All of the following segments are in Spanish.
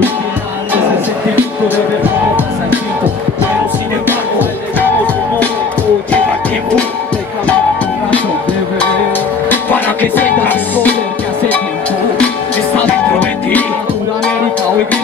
ese Pero sin embargo, tiempo Para que sientas el poder que hace tiempo Está dentro de ti hoy de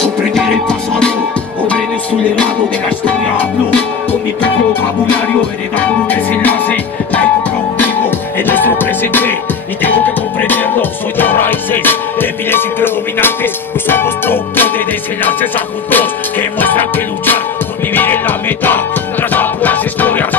Comprender el pasado, de la historia hablo Con mi propio vocabulario desenlace Traigo conmigo en nuestro presente Y tengo que Producto de desenlaces adultos Que muestran que luchar por vivir en la meta Trazar las historias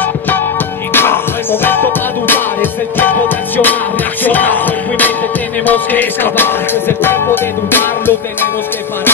Y cada momento para dudar es el tiempo de accionar, reaccionar. Cuerpo y mente tenemos que escapar. Es el tiempo de dudar, lo tenemos que parar.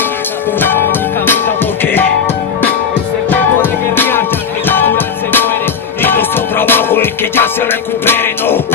Camina porque es el tiempo de guerrear, ya que la natural se muere. Y nuestro trabajo el que ya se recupere, no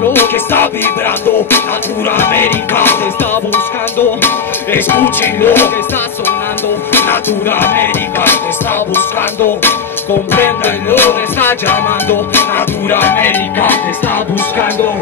Lo que está vibrando Natura América que está buscando, Escúchenlo. Que está sonando. Natura América te está buscando. Compréndanlo, te está llamando. Natura América te está buscando.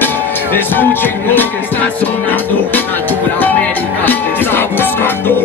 Escuchen lo que está sonando. Natura América te está buscando.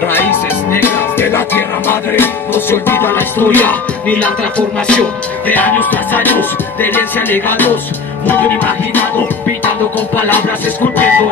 Raíces negras de la tierra madre. No se olvida la historia ni la transformación. De años tras años de herencia legados. Mundo inimaginado pintando con palabras esculpiendo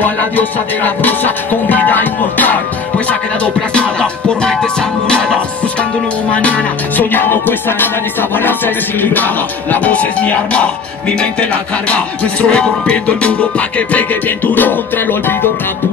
a la diosa de la prosa con vida inmortal pues ha quedado plasmada por mentes amuradas buscando un nuevo mañana soñar no cuesta nada en esta balanza desequilibrada la voz es mi arma mi mente la carga. Nuestro ego rompiendo el muro pa' que pegue bien duro contra el olvido rap puro ¿qué?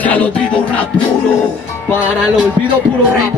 Contra el olvido rap puro Para el olvido puro rap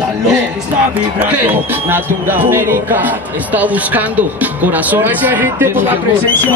está vibrando Natura América está buscando corazones Gracias gente por la amor. presencia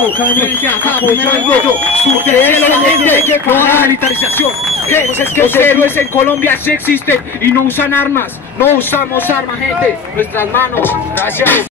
apoyando su a la militarización. ¿Qué? Pues es que los héroes en Colombia sí existen y no usan armas. No usamos armas, gente. Nuestras manos. Gracias.